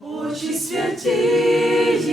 Очі святії,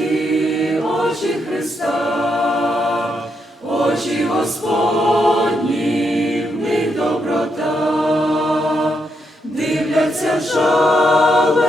очі Христа, очі Господні, в них доброта, дивляться жалем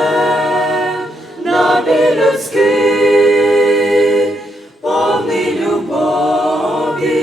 на біль людський, повний любові,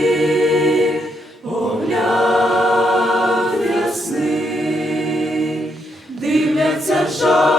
погляд ясний, дивляться жалем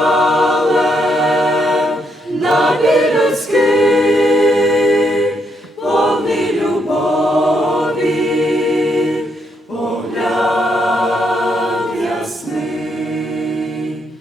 погляд ясний.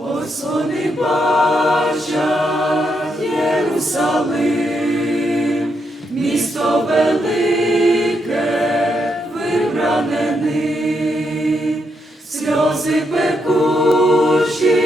Ось вони бачать Єрусалим, місто велике, сльози пекучі,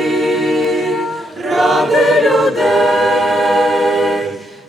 ради людей,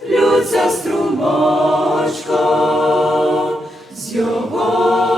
лються струмочком з його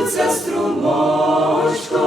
лється струмочко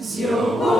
з його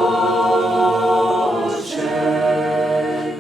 очей.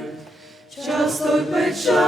Часто печальний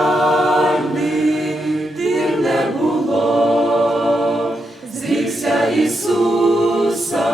тим не було, зрікся Ісуса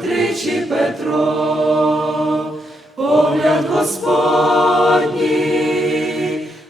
тричі Петро, погляд Господній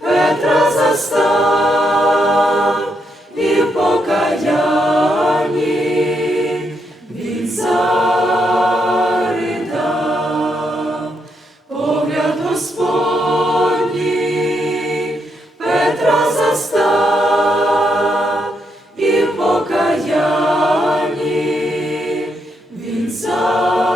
Петра застав. покаяння.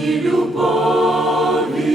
повні любові,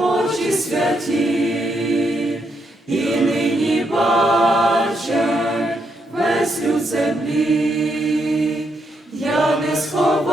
очі святі, і нині баче весь люд землі, я не сховаюсь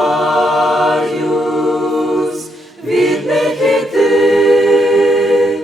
від них іти,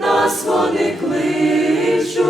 нас вони кличуть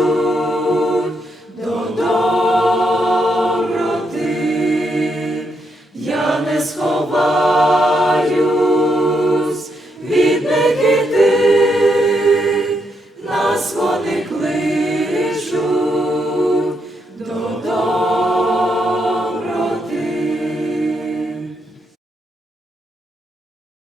додому. scopo